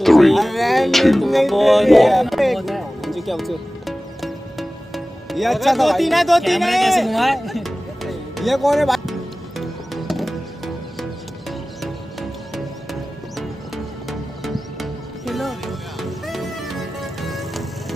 Three, two, जी ये अच्छा दो तीन है दो तीन कैसे है। घुमा ये कौन है भाई?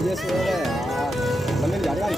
ये सो रहा है यार। जा रही गाड़ी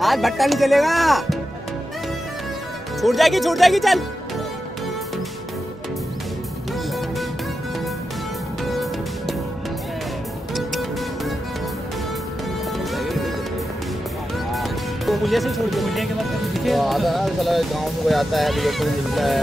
आज भट्टा नहीं चलेगा। छूट जाएगी छूट जाएगी चल। तो मुझे से छोड़ के बाद कभी दिखे आता है साला गाँव में कोई आता है तो कोई मिलता है।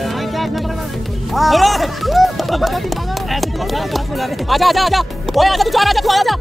ऐसे तो क्या बात बोला रे आजा आजा आजा। ओए आजा तू आजा तू आजा।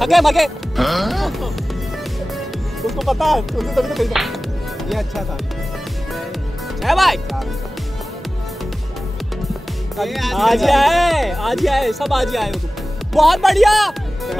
थक गए उसको पता है उसने तभी तो ये अच्छा था। है भाई। आज ही आए आज ही आए सब आज ही आए। हो तुम बहुत बढ़िया।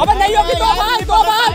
अबे नहीं होगी दो भाग दो भाग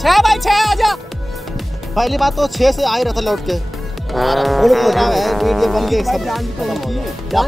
छह भाई छह आजा पहली बात तो छह से आ ही रहा था लौट के। वीडियो बन के सब हो। गया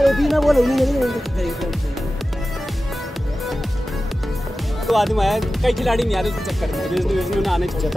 तो आदमी आया कई खिलाड़ी नहीं आ रहे चक्कर में। ने आने छोड़े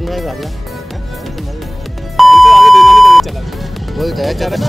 वही तो है चेतन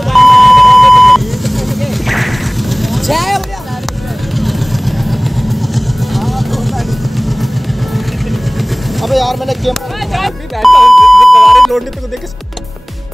अबे यार मैंने कैमरा हूँ लौटने को देख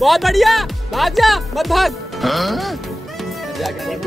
बहुत बढ़िया भाग जा मत भाग जा के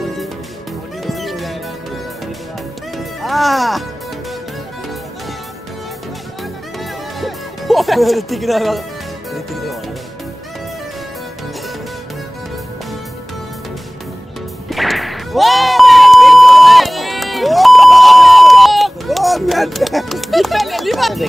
कट थे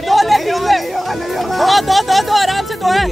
दो ले दो दो दो दो आराम से दो है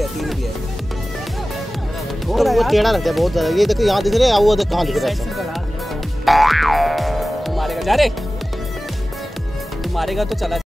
वो टेढ़ा रहता है बहुत ज़्यादा। ये देखो यहाँ दिख रहे हैं वो देखो कहाँ दिख रहा है। मारेगा। जा रे। तू मारेगा तो चला।